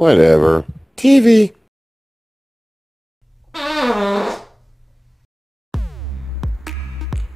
Whatever. TV.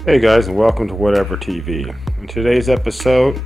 Hey guys, and welcome to Whatever TV. In today's episode,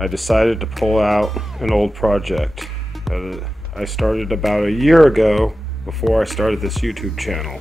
I decided to pull out an old project that I started about a year ago before I started this YouTube channel.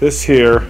This here,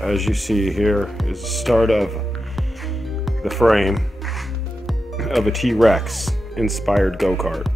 as you see here, is the start of the frame of a T-Rex inspired go-kart.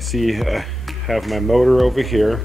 I see I have my motor over here,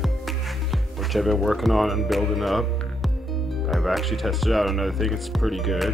which I've been working on and building up. I've actually tested out another thing, it's pretty good.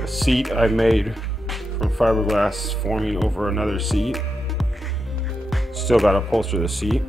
A seat I made from fiberglass forming over another seat. Still got to upholster the seat.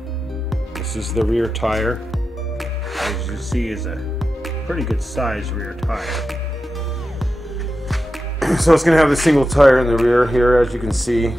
This is the rear tire. As you see is a pretty good size rear tire. So it's going to have the single tire in the rear here as you can see.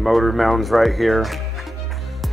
Motor mounts right here.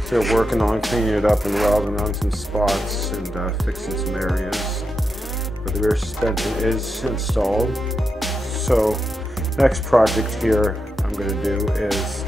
Still working on cleaning it up and welding on some spots and uh, fixing some areas. But the rear suspension is installed. So next project here I'm going to do is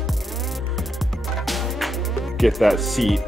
get that seat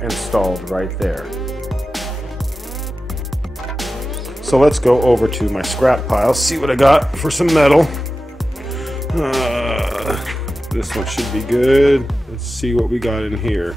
installed right there. So let's go over to my scrap pile, see what I got for some metal. Uh, this one should be good. Let's see what we got in here.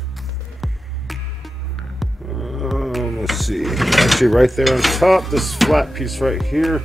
Um, let's see. Actually, right there on top, this flat piece right here.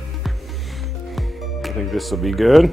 I think this will be good.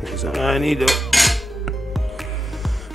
Because I need to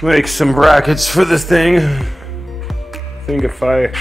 make some brackets for this thing. I think if I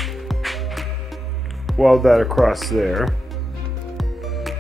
weld that across there,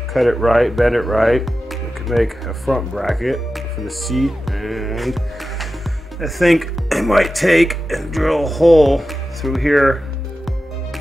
cut it right, bend it right, make a front bracket for the seat and I think I might take and drill a hole through here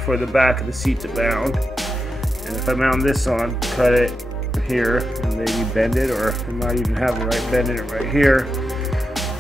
for the back of the seat to mount. And if I mount this on, cut it here and maybe bend it or I might even have it right bending it right here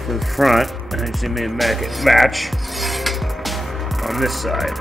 for the front and I just may make it match on this side.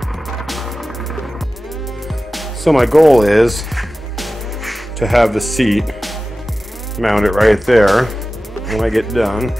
So my goal is to have the seat mount it right there when I get done.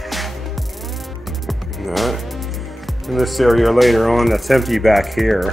In this area later on that's empty back here,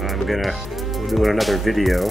I'm gonna we'll do another video,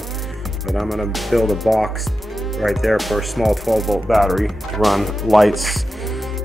but I'm gonna build a box right there for a small 12 volt battery to run lights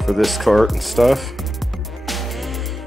for this cart and stuff.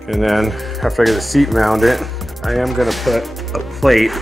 And then after I get the seat mounted, I am gonna put a plate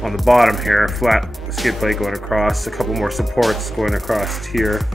on the bottom here, flat skid plate going across, a couple more supports going across here,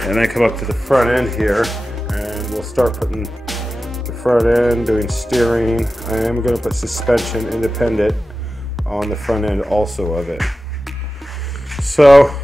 and then come up to the front end here, and we'll start putting the front end, doing steering. I am going to put suspension independent on the front end also of it. So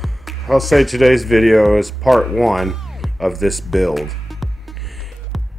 I'll say today's video is part one of this build.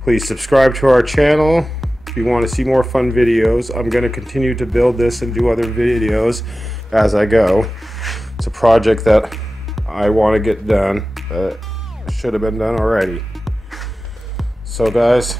Please subscribe to our channel if you want to see more fun videos. I'm going to continue to build this and do other videos as I go. It's a project that I want to get done that should have been done already. So guys,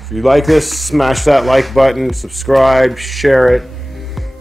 if you like this, smash that like button, subscribe, share it.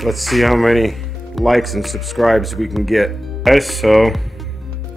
Let's see how many likes and subscribes we can get. Guys, so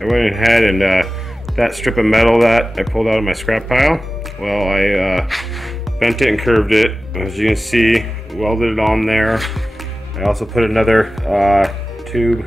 I went ahead and uh, that strip of metal that I pulled out of my scrap pile, well, I uh, bent it and curved it. As you can see, welded it on there. I also put another uh, tube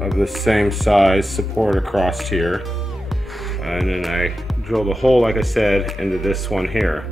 of the same size support across here. And then I drilled a hole, like I said, into this one here.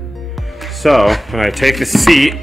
So, when I take the seat,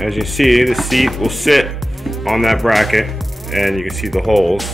as you see, the seat will sit on that bracket, and you can see the holes.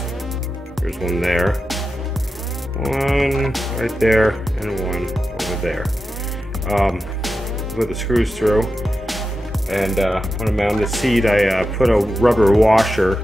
There's one there, one right there, and one over there. Um, put the screws through, and uh, when I mounted the seat, I uh, put a rubber washer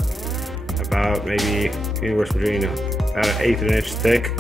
about maybe anywhere between about an eighth of an inch thick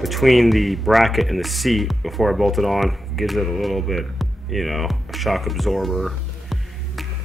between the bracket and the seat before I bolt it on. Gives it a little bit, you know, a shock absorber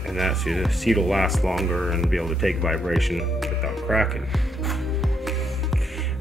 and that so the seat will last longer and be able to take vibration without cracking.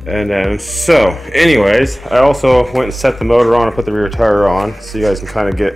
And then, so, anyways, I also went and set the motor on and put the rear tire on so you guys can kind of get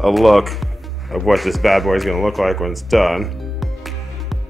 a look of what this bad boy is going to look like when it's done.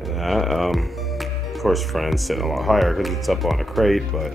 And that, um, of course, friend's sitting a lot higher because it's up on a crate, but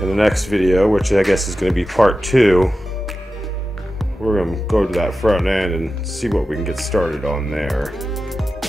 in the next video, which I guess is going to be part two, we're going to go to that front end and see what we can get started on there.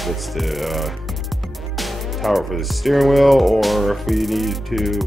It's the uh, tower for the steering wheel, or if we need to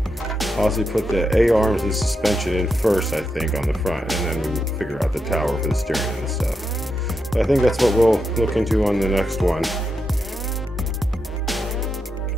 possibly put the A-arms and suspension in first, I think, on the front, and then we'll figure out the tower for the steering and stuff. But I think that's what we'll look into on the next one.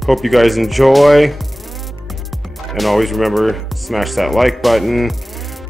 Hope you guys enjoy. And always remember, smash that like button.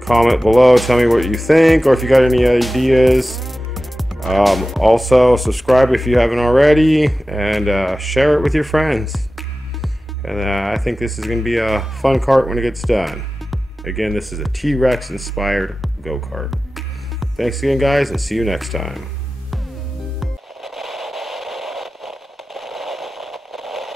Comment below, tell me what you think, or if you got any ideas. Um, also, subscribe if you haven't already, and uh, share it with your friends. And uh, I think this is going to be a fun cart when it gets done. Again, this is a T-Rex inspired go-kart. Thanks again, guys, and see you next time.